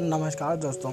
नमस्कार दोस्तों।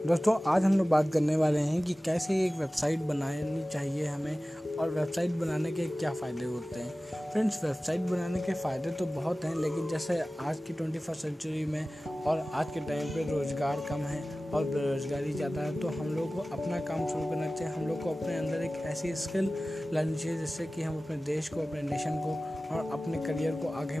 दोस्तों, आज हम लोग बात करने वाले हैं कि कैसे एक वेबसाइट बनानी चाहिए हमें और वेबसाइट बनाने के क्या फ़ायदे होते हैं। फ्रेंड्स, वेबसाइट बनाने के फ़ायदे तो बहुत हैं, लेकिन जैसे आज की ट्वेंटी फ़र्स्ट सेंचुरी में और आज के टाइम पे रोज़गार कम है और बेरोज़गारी ज़्यादा है तो हम लोग को अपना काम शुरू करना चाहिए। हम लोग को अपने अंदर एक ऐसी स्किल लानी चाहिए जिससे कि हम अपने देश को, अपने नेशन को और अपने करियर को आगे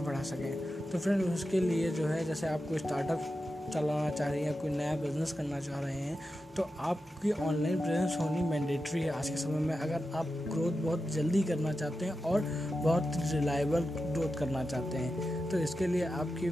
बढ़ा सकें। तो फ्रेंड्स, उसके लिए जो है, जैसे आपको स्टार्टअप चलाना चाह रहे हैं या कोई नया बिज़नेस करना चाह रहे हैं तो आपकी ऑनलाइन प्रेजेंस होनी मैंडेटरी है आज के समय में। अगर आप ग्रोथ बहुत जल्दी करना चाहते हैं और बहुत रिलायबल ग्रोथ करना चाहते हैं तो इसके लिए आपकी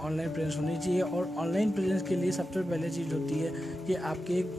ऑनलाइन प्रेजेंस होनी चाहिए। और ऑनलाइन प्रेजेंस के लिए सबसे पहले चीज़ होती है कि आपकी एक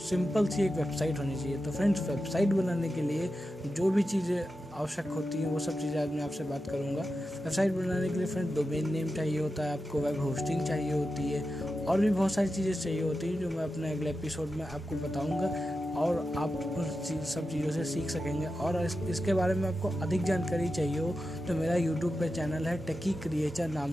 सिंपल सी एक वेबसाइट होनी चाहिए। तो फ्रेंड्स वेबसाइट बनाने के लिए जो भी चीज़ें आवश्यक होती हैं वो सब चीज़ें आज मैं आपसे बात करूँगा। वेबसाइट बनाने के लिए फ्रेंड डोमेन नेम चाहिए होता है आपको वेब होस्टिंग चाहिए होती है और भी बहुत सारी चीज़ें चाहिए होती हैं जो मैं अपने अगले एपिसोड में आपको बताऊँगा और आप उन सब चीज़ों से सीख सकेंगे। और इस, इसके बारे में आपको अधिक जानकारी चाहिए हो तो मेरा यूट्यूब पे चैनल है टेकी क्रिएचर नाम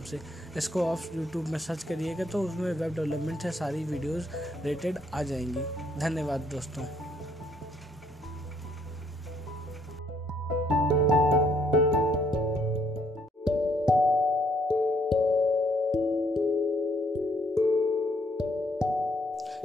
से। इसको आप यूट्यूब में सर्च करिएगा तो उसमें वेब डेवलपमेंट से सारी वीडियोस रेटेड आ जाएँगी। धन्यवाद दोस्तों।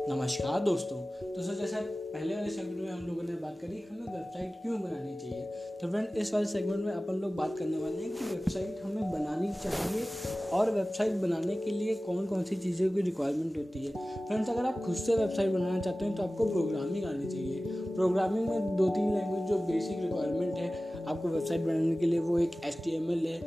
नमस्कार दोस्तों। दोस्तों जैसे पहले वाले सेगमेंट में हम लोगों ने बात करी हमें वेबसाइट क्यों बनानी चाहिए? तो फ्रेंड इस वाले सेगमेंट में अपन लोग बात करने वाले हैं कि वेबसाइट हमें बनानी चाहिए और वेबसाइट बनाने के लिए कौन कौन सी चीज़ों की रिक्वायरमेंट होती है। फ्रेंड्स अगर आप खुद से वेबसाइट बनाना चाहते हैं तो आपको प्रोग्रामिंग आनी चाहिए। प्रोग्रामिंग में दो तीन लैंग्वेज जो बेसिक रिक्वायरमेंट है आपको वेबसाइट बनाने के लिए, वो एक एच है,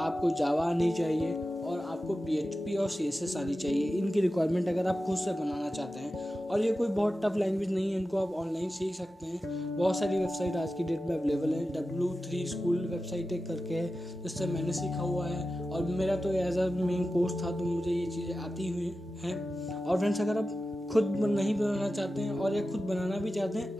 आपको जावा आनी चाहिए और आपको पी और CSS आनी चाहिए। इनकी रिक्वायरमेंट अगर आप खुद से बनाना चाहते हैं, और ये कोई बहुत टफ लैंग्वेज नहीं है, इनको आप ऑनलाइन सीख सकते हैं। बहुत सारी वेबसाइट आज की डेट में अवेलेबल है। डब्ल्यू थ्री स्कूल वेबसाइट एक करके है, जिससे मैंने सीखा हुआ है। और मेरा तो एज अ मेन कोर्स था तो मुझे ये चीज़ें आती हुई हैं। और फ्रेंड्स अगर आप खुद नहीं बनाना चाहते हैं, और या खुद बनाना भी चाहते हैं,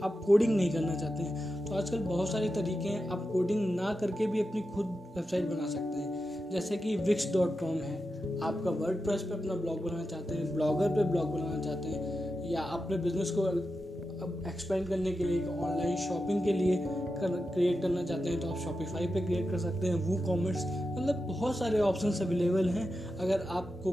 आप कोडिंग नहीं करना चाहते हैं। तो आजकल बहुत सारे तरीके हैं, आप कोडिंग ना करके भी अपनी खुद वेबसाइट बना सकते हैं। जैसे कि विक्स डॉट कॉम है। आपका वर्ड प्रेस पर अपना ब्लॉग बनाना चाहते हैं ब्लॉगर पे ब्लॉग बनाना चाहते हैं या अपने बिज़नेस को अब एक्सपेंड करने के लिए ऑनलाइन शॉपिंग के लिए कर, क्रिएट करना चाहते हैं तो आप शॉपिफाई पे क्रिएट कर सकते हैं वो कॉमर्स मतलब बहुत सारे ऑप्शन अवेलेबल हैं। अगर आपको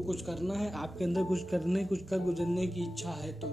कुछ करना है आपके अंदर कुछ करने कुछ कर गुजरने की इच्छा है तो।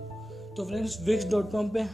तो फ्रेंड्स विक्स डॉट कॉम पर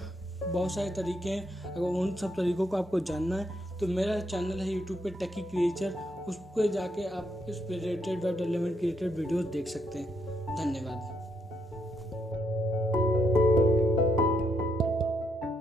बहुत सारे तरीके हैं। अगर उन सब तरीकों को आपको जानना है तो मेरा चैनल है यूट्यूब पे टेकी क्रिएचर उस पर जाके आप इस related web development related videos देख सकते हैं। धन्यवाद।